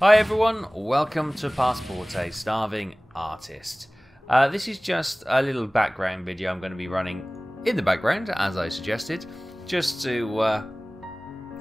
Hi everyone, welcome to Passpartout Starving Artist. Uh, this is just a little background video I'm going to be running in the background, as I suggested, just to uh,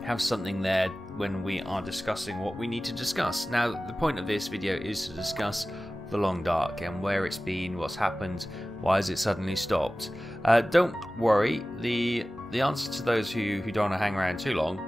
have something there when we are discussing what we need to discuss. Now, the point of this video is to discuss the Long Dark and where it's been, what's happened, why has it suddenly stopped. Uh, don't worry, the the answer to those who, who don't want to hang around too long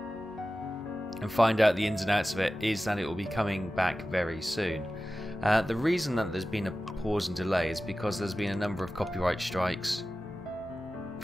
and find out the ins and outs of it is that it will be coming back very soon. Uh, the reason that there's been a pause and delay is because there's been a number of copyright strikes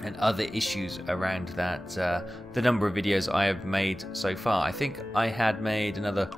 and other issues around that. Uh, the number of videos I have made so far. I think I had made another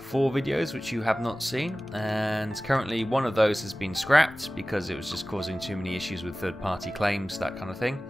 four videos which you have not seen, and currently one of those has been scrapped because it was just causing too many issues with third party claims, that kind of thing.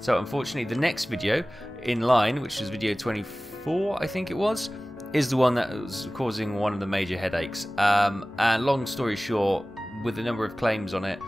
So, unfortunately, the next video in line, which is video 24 I think it was, is the one that was causing one of the major headaches. Um, and long story short, with the number of claims on it,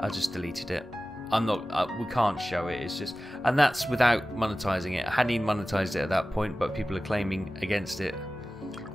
I just deleted it. I'm not. Uh, we can't show it. It's just, and that's without monetizing it. I hadn't even monetized it at that point, but people are claiming against it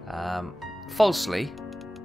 um, falsely.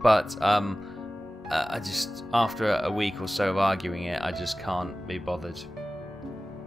But um, uh, I just, after a week or so of arguing it, I just can't be bothered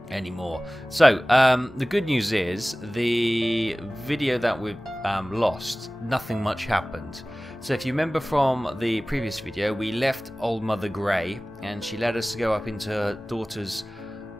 anymore. So, um, the good news is the video that we've um, lost, nothing much happened. So if you remember from the previous video, we left old Mother Grey and she led us to go up into her daughter's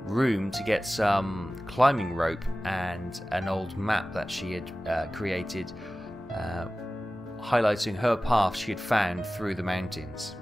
room to get some climbing rope and an old map that she had uh, created uh, highlighting her path she had found through the mountains.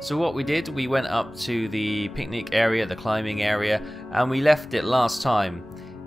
So what we did, we went up to the picnic area, the climbing area, and we left it last time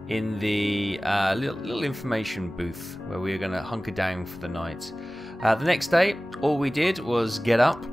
in the uh, little, little, information booth where we were going to hunker down for the night. Uh, the next day, all we did was get up,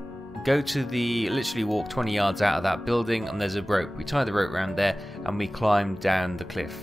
go to the, literally walk 20 yards out of that building, and there's a rope. We tied the rope around there, and we climbed down the cliff.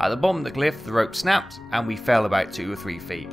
At the bottom of the cliff, the rope snapped, and we fell about two or three feet.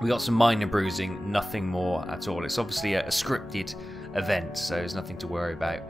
We got some minor bruising, nothing more at all. It's obviously a, a scripted event, so there's nothing to worry about.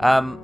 Um,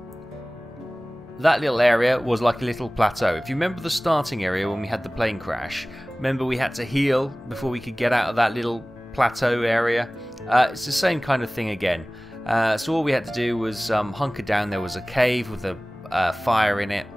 that little area was like a little plateau. If you remember the starting area when we had the plane crash, remember we had to heal before we could get out of that little plateau area? Uh, it's the same kind of thing again. Uh, so all we had to do was um, hunker down. There was a cave with a uh, fire in it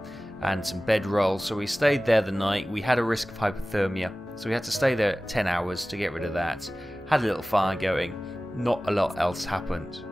and some bedroll. So we stayed there the night. We had a risk of hypothermia. So we had to stay there 10 hours to get rid of that. Had a little fire going. Not a lot else happened.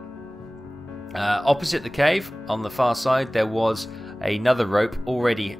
Uh, opposite the cave, on the far side, there was another rope already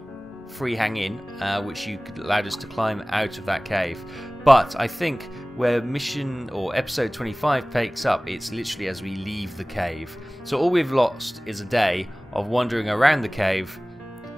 free hanging, uh, which you allowed us to climb out of that cave. But I think where mission or episode 25 picks up, it's literally as we leave the cave. So all we've lost is a day of wandering around the cave,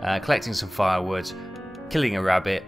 uh, collecting some firewood, killing a rabbit,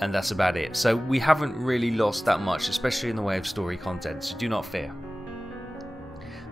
and that's about it. So we haven't really lost that much, especially in the way of story content, so do not fear.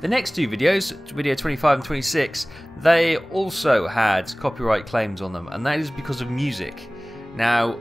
The next two videos, video 25 and 26, they also had copyright claims on them, and that is because of music. Now,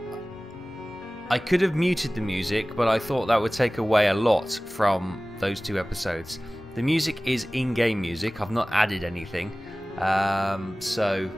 I could have muted the music, but I thought that would take away a lot from those two episodes. The music is in-game music, I've not added anything. Um, so,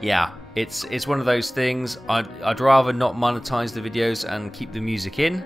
yeah, it's it's one of those things. I'd, I'd rather not monetize the videos and keep the music in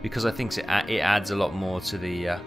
because I think it, it adds a lot more to the uh,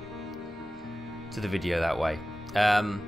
to the video that way. Um,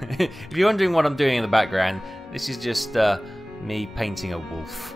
if you're wondering what I'm doing in the background, this is just uh, me painting a wolf,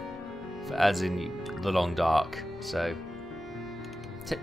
as in the long dark. So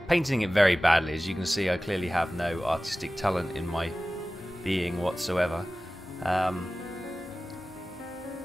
painting it very badly. As you can see, I clearly have no artistic talent in my being whatsoever. Um,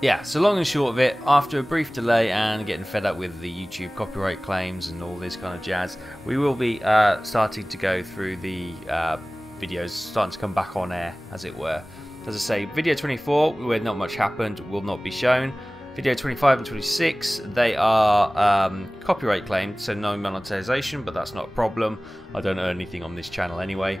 yeah, so long and short of it, after a brief delay and getting fed up with the YouTube copyright claims and all this kind of jazz, we will be uh, starting to go through the uh, videos, starting to come back on air, as it were. As I say, video 24, where not much happened, will not be shown. Video 25 and 26, they are um, copyright claimed, so no monetization, but that's not a problem. I don't earn anything on this channel anyway.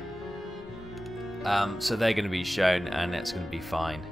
Um, so they're going to be shown, and it's going to be fine.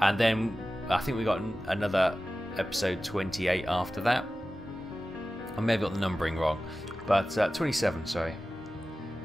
And then I think we got another episode 28 after that. I may have got the numbering wrong, but uh, 27, sorry.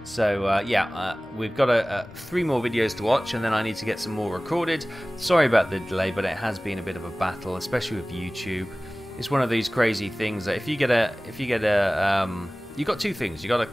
So uh, yeah, uh, we've got a, a, three more videos to watch, and then I need to get some more recorded. Sorry about the delay, but it has been a bit of a battle, especially with YouTube. it's one of these crazy things that if you get a if you get a um, you got two things. You got a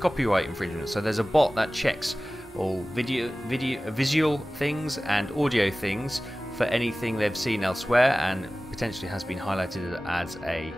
copyright infringement. So there's a bot that checks all video video visual things and audio things for anything they've seen elsewhere and potentially has been highlighted as a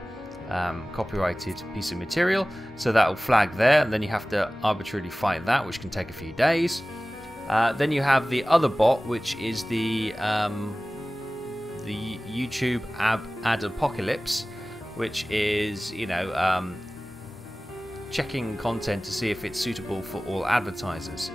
um, copyrighted piece of material. So that will flag there, and then you have to arbitrarily fight that, which can take a few days. Uh, then you have the other bot, which is the um, the YouTube ad, ad apocalypse, which is you know um, checking content to see if it's suitable for all advertisers.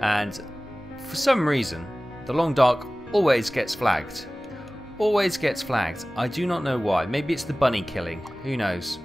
And for some reason, the Long Dark always gets flagged. Always gets flagged. I do not know why. Maybe it's the bunny killing. Who knows?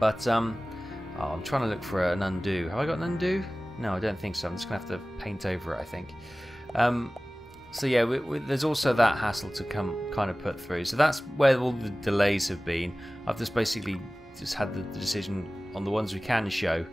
But um, oh, I'm trying to look for an undo. Have I got an undo? No, I don't think so. I'm just gonna have to paint over it. I think. Um, so yeah, we, we, there's also that hassle to come kind of put through. So that's where all the delays have been. I've just basically just had the, the decision on the ones we can show,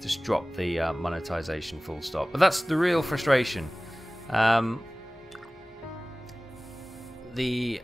just drop the uh, monetization full stop. But that's the real frustration. Um, the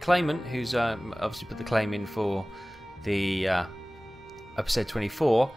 claimant, who's um, obviously put the claim in for the uh, episode 24,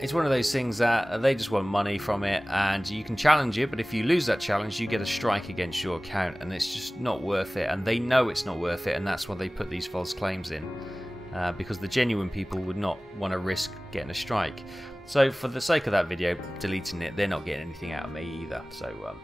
it's one of those things that they just want money from it and you can challenge it but if you lose that challenge you get a strike against your account and it's just not worth it. And they know it's not worth it and that's why they put these false claims in uh, because the genuine people would not want to risk getting a strike. So for the sake of that video deleting it they're not getting anything out of me either. So um,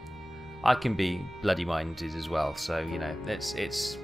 I can be bloody minded as well so you know it's it's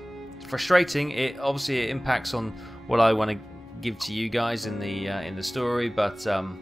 frustrating it obviously it impacts on what I want to give to you guys in the uh, in the story, but um,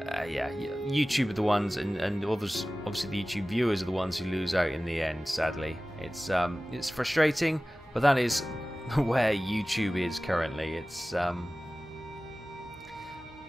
uh, yeah, YouTube are the ones, and and others, obviously the YouTube viewers are the ones who lose out in the end. Sadly, it's um, it's frustrating, but that is where YouTube is currently. It's um,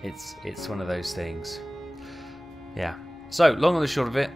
it's it's one of those things. Yeah. So long and the short of it,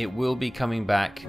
it will be coming back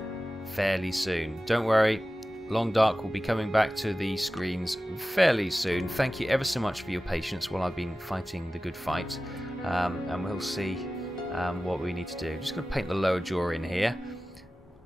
fairly soon. Don't worry, Long Dark will be coming back to the screens fairly soon. Thank you ever so much for your patience while I've been fighting the good fight. Um, and we'll see um, what we need to do. Just going to paint the lower jaw in here.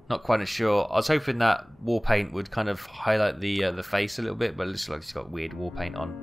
Not quite as sure. I was hoping that war paint would kind of highlight the uh, the face a little bit, but it looks like it's got weird war paint on.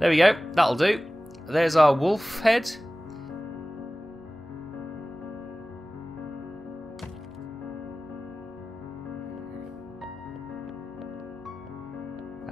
There we go. That'll do. There's our wolf head.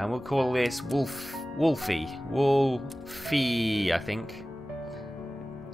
And we'll call this Wolf Wolfie. Wolfie, I think.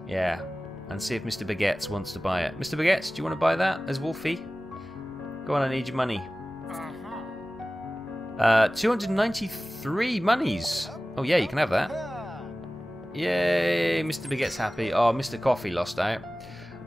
Yeah. And see if Mr. Baguettes wants to buy it. Mr. Baguettes, do you want to buy that as Wolfie? Go on, I need your money. Uh, 293 monies. Oh yeah, you can have that. Yay, Mr. Baguette's happy. Oh, Mr. Coffee lost out.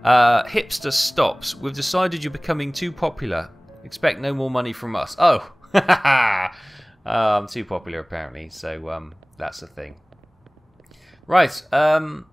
Uh, hipster stops. We've decided you're becoming too popular. Expect no more money from us. Oh, Uh, I'm too popular apparently, so um, that's the thing. Right, um,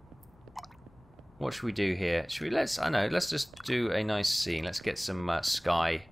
what should we do here? Should we, let's, I know, let's just do a nice scene. Let's get some uh, sky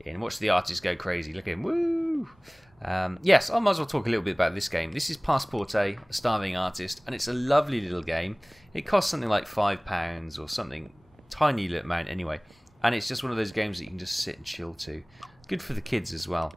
in. Watch the artist go crazy. Look at him, woo! Um, yes, I might as well talk a little bit about this game. This is Passpartout, a starving artist, and it's a lovely little game. It costs something like £5 or something, tiny little amount anyway. And it's just one of those games that you can just sit and chill to. Good for the kids as well.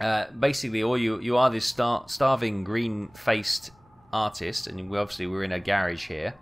Uh, basically, all you you are this star starving green-faced artist, and we obviously we're in a garage here,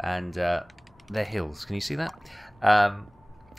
and uh, they're hills. Can you see that? Um,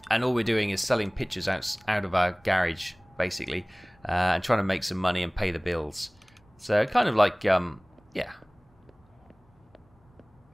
and all we're doing is selling pictures out out of our garage, basically, uh, and trying to make some money and pay the bills. So kind of like, um, yeah,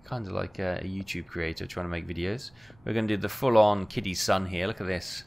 kind of like a, a, YouTube creator trying to make videos. We're going to do the full-on kiddie sun here. Look at this.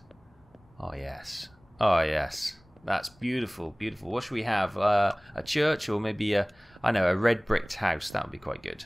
Oh yes. Oh yes. That's beautiful, beautiful. What should we have? Uh, a church or maybe a, I know, a red bricked house. That would be quite good.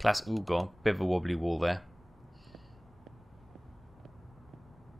Class, God, bit of a wobbly wall there.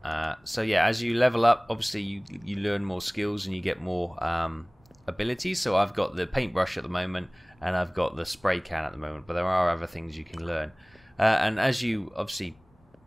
Uh, so yeah, as you level up, obviously you you learn more skills and you get more um, abilities. So I've got the paintbrush at the moment, and I've got the spray can at the moment. But there are other things you can learn. Uh, and as you obviously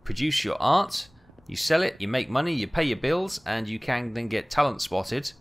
produce your art, you sell it, you make money, you pay your bills, and you can then get talent spotted,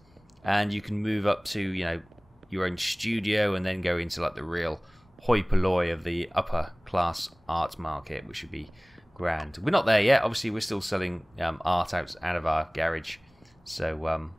and you can move up to you know your own studio, and then go into like the real hoi polloi of the upper class art market, which would be grand. We're not there yet. Obviously, we're still selling um, art out out of our garage, so um,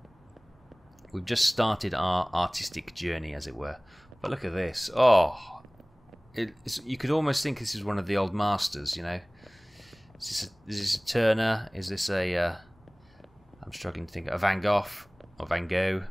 We've just started our artistic journey, as it were. But look at this. Oh, it, you could almost think this is one of the old masters, you know. Is this a, is this a Turner? Is this a... am uh, struggling to think. A Van Gogh? Or Van Gogh?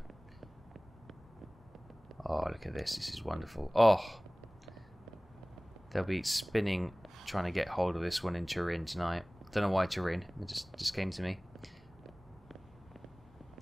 Oh, look at this. This is wonderful. Oh. They'll be spinning, trying to get hold of this one in Turin tonight. Don't know why Turin. It just, just came to me.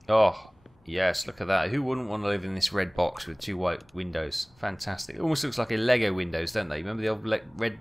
Oh, yes, look at that. Who wouldn't want to live in this red box with two white windows? Fantastic. It almost looks like a Lego windows, don't they? Remember the old red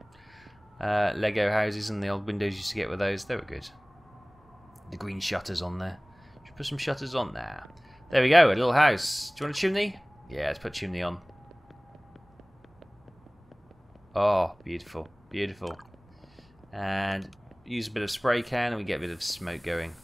uh, Lego houses and the old windows used to get with those? They were good. The green shutters on there. Should put some shutters on there. There we go, a little house. Do you want a chimney? Yeah, let's put chimney on. Oh, beautiful. Beautiful. And use a bit of spray can and we get a bit of smoke going.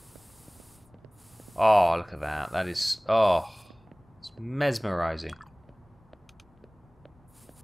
Oh, look at that. That is... Oh, it's mesmerizing.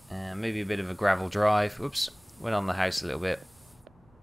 And maybe a bit of a gravel drive. Oops, went on the house a little bit.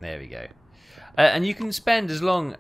There we go. Uh, and you can spend as long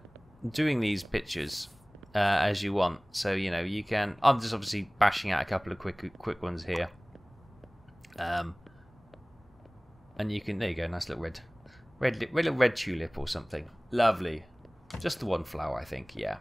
doing these pictures uh, as you want. So, you know, you can... I'm just obviously bashing out a couple of quick quick ones here. Um, and you can... There you go, nice little red... Red, red, red tulip or something. Lovely. Just the one flower, I think, yeah.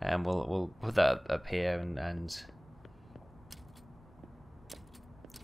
And we'll, we'll put that up here and, and...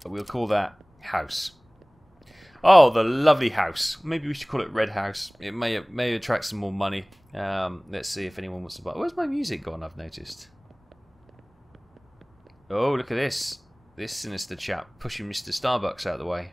We'll call that house. Oh, the lovely house. Maybe we should call it Red House. It may may attract some more money. Um, let's see if anyone wants to buy. Where's my music gone? I've noticed. Oh, look at this. This sinister chap pushing Mr. Starbucks out of the way.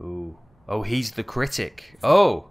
Ooh. Oh, he's the critic. Oh.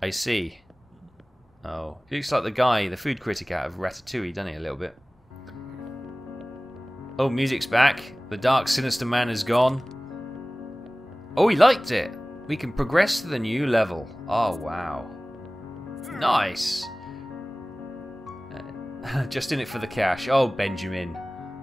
I see. Oh. He looks like the guy, the food critic out of Ratatouille, doesn't he, a little bit? Oh, music's back. The dark, sinister man is gone. Oh, he liked it. We can progress to the new level. Oh, wow. Nice. Uh, just in it for the cash. Oh, Benjamin.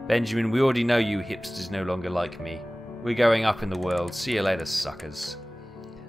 Benjamin, we already know you hipsters no longer like me. We're going up in the world. See you later, suckers.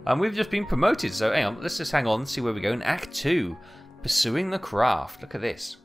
And we've just been promoted, so hang on, let's just hang on and see where we go. In Act 2, Pursuing the Craft. Look at this.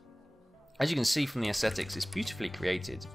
As you can see from the aesthetics, it's beautifully created.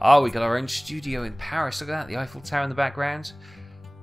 Oh, we got our own studio in Paris. Look at that, the Eiffel Tower in the background.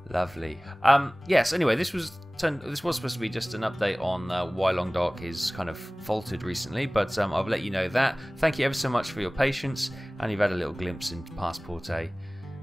Lovely. Um, yes. Anyway, this was turned, this was supposed to be just an update on uh, why Long Dark is kind of faltered recently, but um, I'll let you know that. Thank you ever so much for your patience, and you've had a little glimpse into Passpartout,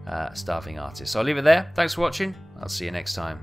uh, Starving Artist. So I'll leave it there. Thanks for watching. I'll see you next time.